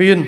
មាន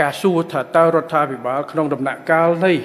ការសួរថាតើរដ្ឋាភិបាល ក្នុងដំណាក់កាលនេះ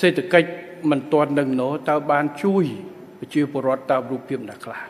សេដ្ឋកិច្ចមិនទាន់នឹងណោតើបានជួយប្រជាពលរដ្ឋតាមរូបភាពណាខ្លះ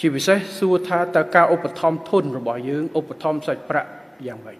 ជាពិសេសសួរថាតើការឧបត្ថម្ភធនរបស់យើងឧបត្ថម្ភសាច់ប្រាក់យ៉ាងម៉េច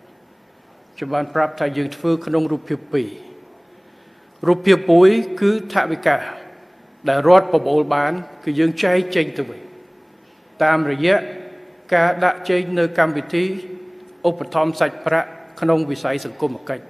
ខ្ញុំបានប្រាប់ថាយើងធ្វើក្នុងរូបភាព2រូបភាព1គឺថវិកាដែលរដ្ឋប្រមូលបាន គឺយើងចែកចេញទៅវិញតាមរយៈ ការដាក់ចេញនៅកម្មវិធីឧបត្ថម្ភសាច់ប្រាក់ក្នុងវិស័យសង្គមគិច្ច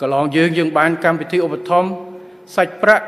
កន្លងយើងយើងបានកម្មវិធីឧបត្ថម្ភសាច់ប្រាក់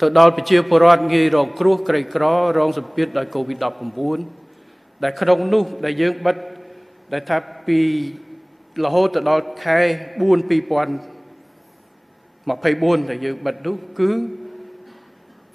ទៅដល់ប្រជាពលរដ្ឋងាយរងគ្រោះក្រីក្ររងសម្ពាធដោយ COVID-19 ដែលក្នុងនោះដែលយើងបិទដែលថាពីរហូតទៅដល់ខែ4 2024ដែលយើងបិទនោះគឺ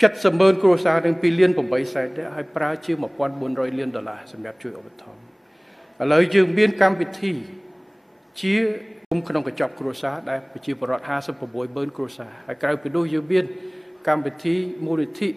70ម៉ឺនគ្រួសារនឹង2លាន8សែនដែរហើយប្រើជាង1400លានដុល្លារសម្រាប់ជួយឧបត្ថម្ភឥឡូវយើងមានកម្មវិធីជាគុំក្នុងកញ្ចប់គ្រួសារដែលប្រជាពលរដ្ឋ56ម៉ឺនគ្រួសារហើយក្រៅពីនោះយើងមានកម្មវិធីមូលនិធិ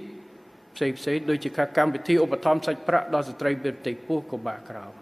ផ្សេងផ្សេងដូចជាកម្មវិធីឧបត្ថម្ភសាច់ប្រាក់ដល់ស្ត្រីមានផ្ទៃពោះកុមារក្រោម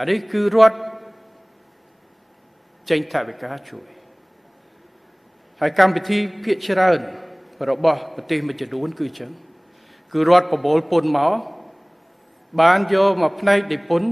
អានេះគឺរដ្ឋចេញថវិកាជួយហើយកម្មវិធីភាគច្រើន របស់ប្រទេសមួយចំនួនគឺអញ្ចឹងគឺរដ្ឋប្រមូលពន្ធមកបានយកមកផ្នែកនៃពន្ធ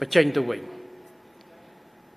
បញ្ចេញទៅវិញ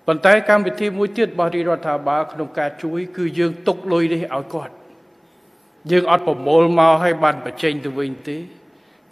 ប៉ុន្តែកម្មវិធីមួយទៀតរបស់រដ្ឋាភិបាលក្នុងការជួយ គឺយើងទុកលុយនេះឲ្យគាត់យើងអត់ប្រមូលមកឲ្យបានបញ្ចេញទៅវិញទេ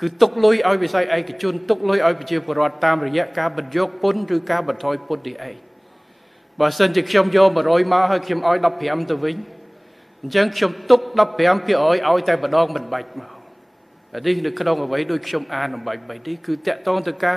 គឺទុកលុយឲ្យវិស័យឯកជនទុកលុយឲ្យប្រជាពលរដ្ឋតាមរយៈការបញ្យកពន្ធឬការបន្ថយពន្ធនេះឯងបើសិនជាខ្ញុំយក100មកហើយខ្ញុំឲ្យ15ទៅវិញ អញ្ចឹងខ្ញុំទុក15%ឲ្យតែម្ដងមិនបាច់មកនេះនៅក្នុងអ្វីដូចខ្ញុំអានអំបញ្ញបីនេះគឺតកតងទៅការ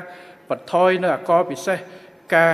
បន្ថយនៅអកលពិសេសការ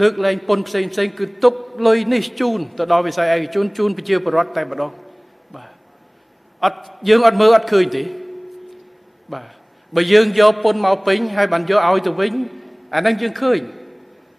លើកលែងពន្ធផ្សេងផ្សេងគឺទុកលុយនេះជូនទៅដល់វិស័យឯកជនជូនប្រជាពលរដ្ឋតែម្ដងបាទអត់យើងអត់មើលអត់ឃើញទេបាទបើយើងយកពន្ធមកពេញហើយបានយកឲ្យទៅវិញអាហ្នឹងយើងឃើញ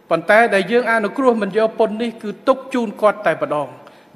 ប៉ុន្តែដែលយើងអនុគ្រោះមិនយកពន្ធនេះគឺទុកជូនគាត់តែម្ដង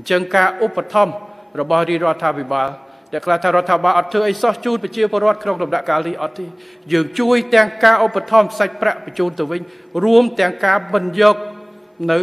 អញ្ចឹងការឧបត្ថម្ភរបស់រាជរដ្ឋាភិបាលដែលខ្លះថារដ្ឋាភិបាលអត់ធ្វើអីសោះជូនប្រជាពលរដ្ឋក្នុងដំណាក់កាលនេះអត់ទេយើងជួយទាំងការឧបត្ថម្ភសាច់ប្រាក់បញ្ជូនទៅវិញរួមទាំងការបញ្យកនៅ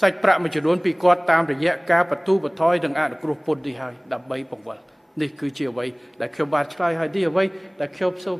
សាច់ប្រាក់មួយចំនួនពីគាត់តាមរយៈការបទូបថយនិងអនុគ្រោះពន្ធនេះហើយដើម្បីបង្វិលនេះគឺជាអ្វីដែលខ្ញុំបានឆ្លើយហើយនេះអ្វីដែលខ្ញុំសូម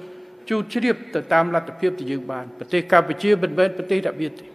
ជូនជ្រាបទៅតាមលទ្ធភាពដែលយើងបានប្រទេសកម្ពុជាមិនមែនប្រទេសដែលមានទេ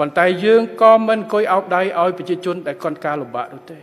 ប៉ុន្តែយើងក៏មិនអង្គុយអោបដៃឲ្យប្រជាជនដែលកន់ការលំបាកនោះទេ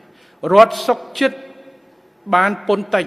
រដ្ឋសុកចិត្តបានពុនតិច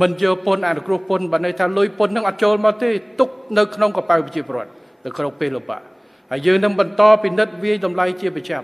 មិនយកពុនអនុគ្រោះពុនបើន័យថាលុយពុននឹងអត់ចូលមកទេទុកនៅក្នុងកប៉ៅប្រជាពលរដ្ឋនៅក្នុងពេលលំបាកហើយយើងនឹងបន្តពិនិត្យវាយតម្លៃជាប្រចាំ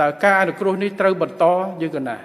តើការអនុគ្រោះនេះត្រូវបន្តយើងកណា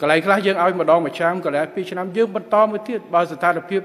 កន្លែងខ្លះយើងឲ្យម្ដងមួយឆ្នាំកន្លែងពីរឆ្នាំយើងបន្តមួយទៀតបើស្ថានភាព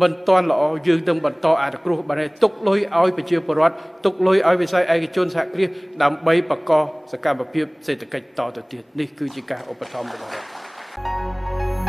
មិនទាន់ល្អយើងនឹងបន្តអនុគ្រោះបានទុកលុយឲ្យប្រជាពលរដ្ឋទុកលុយឲ្យវិស័យឯកជនសហគ្រាសដើម្បីបកកសកម្មភាពសេដ្ឋកិច្ចតទៅទៀតនេះគឺជាការឧបត្ថម្ភរបស់រដ្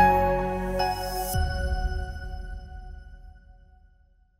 ឋ